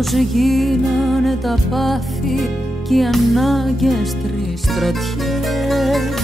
πως γίνανε τα πάθη και οι ανάγκες τρεις στρατιές.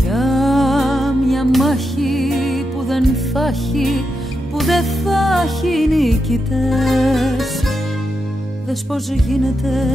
Για μια μάχη που δεν θα έχει που δεν θα έχει νικητές. Δες πως γίνεται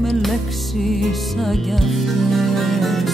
με λέξεις σαν κι αυτές.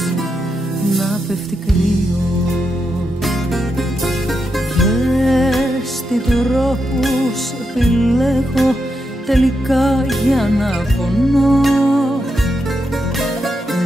Να πέφτει κρύο τρόπους επιλέγω τελικά για να πονώ.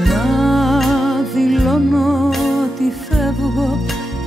Να δηλώνω ότι φεύγω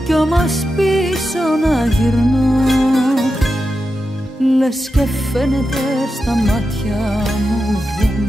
κι όμως πίσω να γυρνώ. Λες και φαίνεται στα μάτια μου βουνό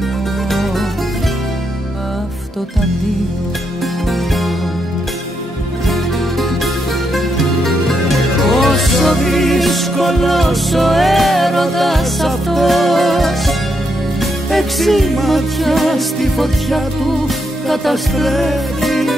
δύσκολος ο έρωτας αυτός. Έξι μάτια στη φωτιά του καταστρέφει.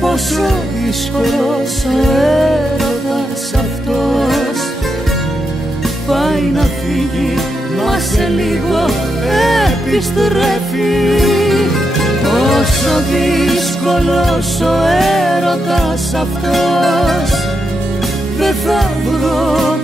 Πόσο δύσκολος ο έρωτας αυτός. Πάει να φύγει μα σε λίγο επιστρέφει. Πόσο δύσκολος ο έρωτας αυτός. Δεν θα βρω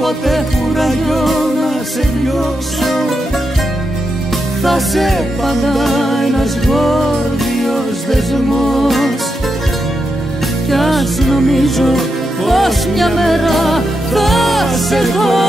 ποτέ κουραγιό να σε διώξω Θα σε πάντα ένας γόρδιος δεσμός. Κι ας νομίζω πως μια μέρα θα σε κόψω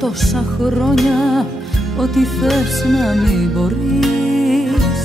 τόσα χρόνια ό,τι θες να μην μπορείς.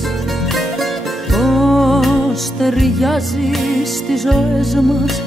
Πώς ταιριάζεις στις ζωές μας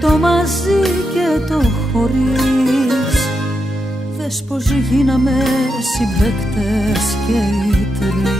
το μαζί και το χωρίς. Δες πως γίναμε συμπαίκτες και οι τρεις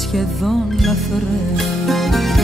σχεδόν λαθρέα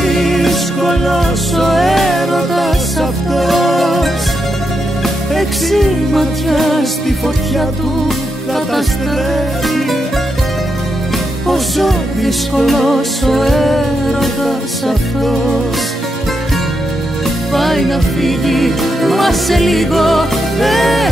δύσκολος ο έρωτας αυτός. Έξι ματιά στη φωτιά του καταστρέφει. Πόσο δύσκολος ο έρωτας αυτός. Πάει να φύγει μα σε λίγο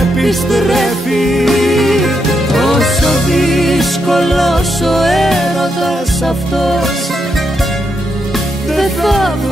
επιστρέφει. Πόσο δύσκολος ο έρωτας αυτός. δεν θα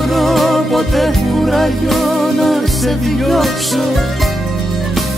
βρω ποτέ κουραγιό να σε διώξω.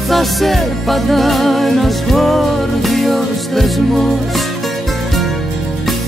Θα σε πάντα ένας γόρδιος δεσμός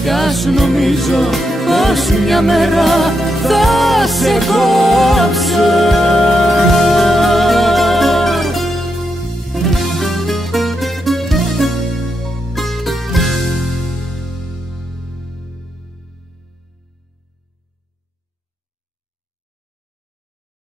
Κι ας νομίζω πως μια μέρα θα σε κόψω